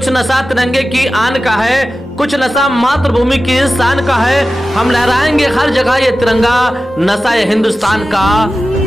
कुछ नशा तिरंगे की आन का है, कुछ नशा मातृभूमि की शान का है। हम लहराएँगे हर जगह ये तिरंगा, नशा ये हिंदुस्तान का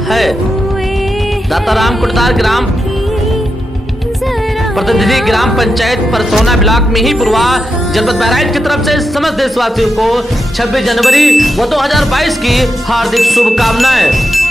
है। दाताराम कुटदार ग्राम, प्रतिनिधि ग्राम पंचायत परसोना ब्लॉक में ही पूर्वा। जनपद बहराइच की तरफ़ से समस्त देशवासियों को 26 जनवरी व 2022 की हार्दिक शुभकामनाएँ।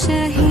शाही